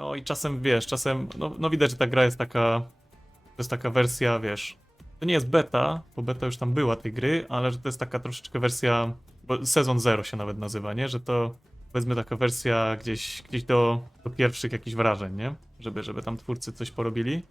No i czasem, wiesz, czasem, no, no widać, że ta gra jest taka, to jest taka wersja, wiesz, to nie jest beta, bo beta już tam była tej gry, ale że to jest taka troszeczkę wersja, bo sezon 0 się nawet nazywa, nie? Że to powiedzmy taka wersja gdzieś, gdzieś do, do pierwszych jakichś wrażeń, nie? Żeby, żeby tam twórcy coś porobili.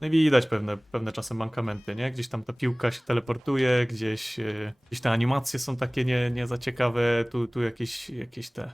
No i widać pewne, pewne czasem mankamenty, nie? Gdzieś tam ta piłka się teleportuje, gdzieś, e, gdzieś te animacje są takie nie, nie za ciekawe, tu, tu jakieś, jakieś te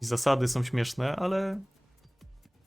zasady są śmieszne, ale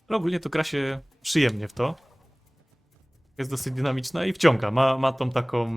ale ogólnie to gra się przyjemnie w to. Jest dosyć dynamiczna i wciąga. Ma, ma tą taką,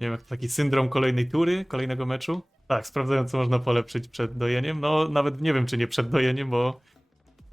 nie wiem, taki syndrom kolejnej tury, kolejnego meczu. Tak, sprawdzają, co można polepszyć przed dojeniem. No, nawet nie wiem, czy nie przed dojeniem, bo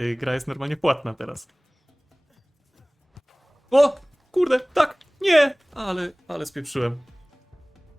y, gra jest normalnie płatna teraz. O! Kurde, tak! Nie! Ale, ale spieprzyłem.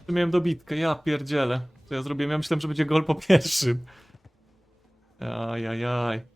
Tu miałem dobitkę, ja pierdzielę. Co ja zrobiłem? Ja myślałem, że będzie gol po pierwszym. Ajajaj.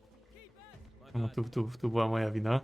No tu, tu, tu była moja wina.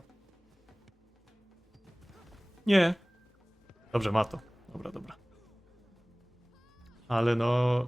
Nie. Dobrze, ma to. Dobra, dobra. Ale no...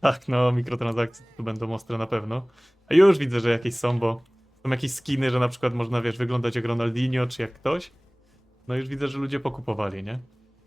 Tak, no, mikrotransakcje tu będą ostre na pewno. A już widzę, że jakieś są, bo są jakieś skiny, że na przykład można, wiesz, wyglądać jak Ronaldinho, czy jak ktoś. No już widzę, że ludzie pokupowali, nie?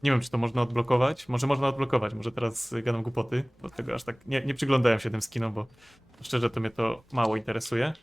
Nie wiem, czy to można odblokować. Może można odblokować, może teraz gadam głupoty, bo tego aż tak nie, nie przyglądałem się tym skinom, bo szczerze to mnie to mało interesuje.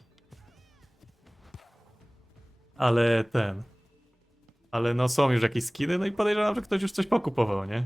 Ale ten. Ale no są już jakieś skiny, no i podejrzewam, że ktoś już coś pokupował, nie?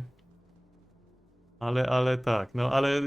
Ale, ale tak, no ale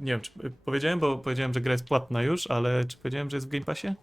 nie wiem, czy powiedziałem, bo powiedziałem, że gra jest płatna już, ale czy powiedziałem, że jest w Game Passie?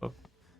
Bo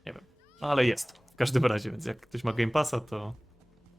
nie wiem, ale jest w każdym razie, więc jak ktoś ma Game Passa, to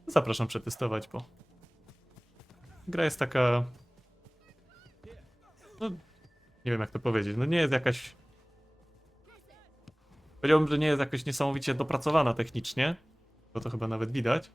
zapraszam przetestować, bo gra jest taka, no nie wiem jak to powiedzieć, no nie jest jakaś, powiedziałbym, że nie jest jakoś niesamowicie dopracowana technicznie, bo to chyba nawet widać,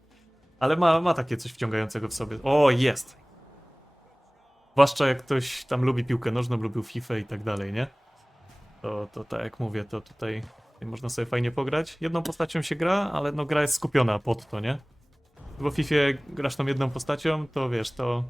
ale ma, ma takie coś wciągającego w sobie. O, jest! Zwłaszcza jak ktoś tam lubi piłkę nożną, lubił FIFA i tak dalej, nie? To, to tak jak mówię, to tutaj, tutaj można sobie fajnie pograć. Jedną postacią się gra, ale no gra jest skupiona pod to, nie? Bo w FIFA grasz tą jedną postacią, to wiesz, to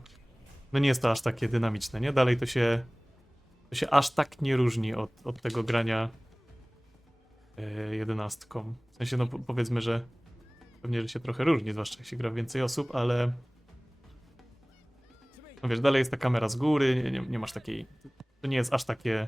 no nie jest to aż takie dynamiczne, nie? Dalej to się to się aż tak nie różni od, od tego grania yy, jedenastką. W sensie, no po- powiedzmy, że pewnie, że się trochę różni, zwłaszcza jak się gra więcej osób, ale no wiesz, dalej jest ta kamera z góry, nie, nie, nie masz takiej, to nie jest aż takie,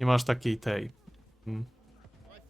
nie masz takiej tej, mm,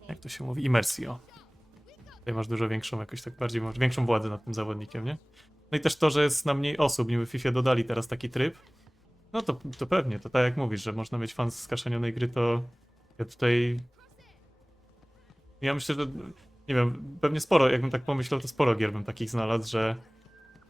jak to się mówi, imersji, o. Tutaj masz dużo większą, jakoś tak bardziej, masz większą władzę nad tym zawodnikiem, nie? No i też to, że jest na mniej osób, niby FIFA dodali teraz taki tryb, no to, to pewnie, to tak jak mówisz, że można mieć fan skaszenionej gry, to ja tutaj, ja myślę, że, nie wiem, pewnie sporo, jakbym tak pomyślał, to sporo gier bym takich znalazł, że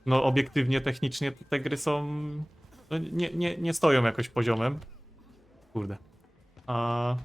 no obiektywnie, technicznie te- te gry są, no, nie, nie, nie stoją jakoś poziomem, kurde, a,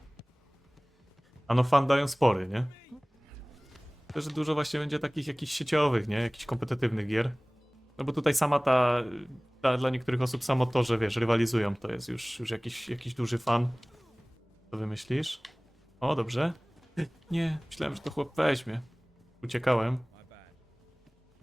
a no fan dają spory, nie? Też dużo właśnie będzie takich jakichś sieciowych, nie? Jakichś kompetytywnych gier. No bo tutaj sama ta, ta dla niektórych osób samo to, że wiesz, rywalizują, to jest już, już jakiś, jakiś duży fan. Co wymyślisz? O, dobrze. Nie, myślałem, że to chłop weźmie. Uciekałem.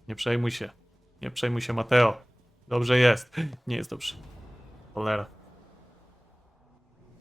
Nie przejmuj się. Nie przejmuj się, Mateo. Dobrze jest. Nie jest dobrze. Cholera.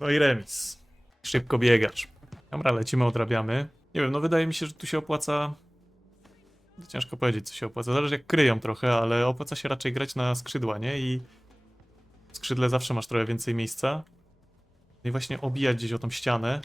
No i remis. Szybko biegasz. Dobra, lecimy, odrabiamy. Nie wiem, no wydaje mi się, że tu się opłaca... Ciężko powiedzieć, co się opłaca. Zależy jak kryją trochę, ale opłaca się raczej grać na skrzydła, nie? I w skrzydle zawsze masz trochę więcej miejsca. No i właśnie obijać gdzieś o tą ścianę.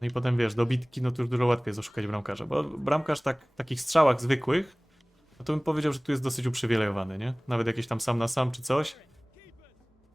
No i potem wiesz, do bitki, no to już dużo łatwiej jest oszukać bramkarza, bo bramkarz tak, w takich strzałach zwykłych, no to bym powiedział, że tu jest dosyć uprzywilejowany, nie? Nawet jakieś tam sam na sam czy coś.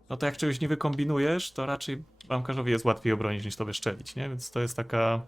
No to jak czegoś nie wykombinujesz, to raczej bramkarzowi jest łatwiej obronić niż tobie szczelić, nie? Więc to jest taka...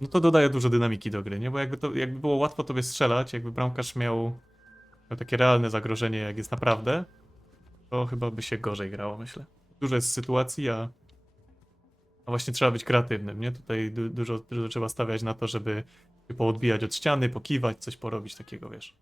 No to dodaje dużo dynamiki do gry, nie? Bo jakby, to, jakby było łatwo tobie strzelać, jakby bramkarz miał, miał takie realne zagrożenie, jak jest naprawdę, to chyba by się gorzej grało, myślę. Dużo jest sytuacji, a, a właśnie trzeba być kreatywnym, nie? Tutaj du dużo, dużo trzeba stawiać na to, żeby się poodbijać od ściany, pokiwać, coś porobić takiego, wiesz.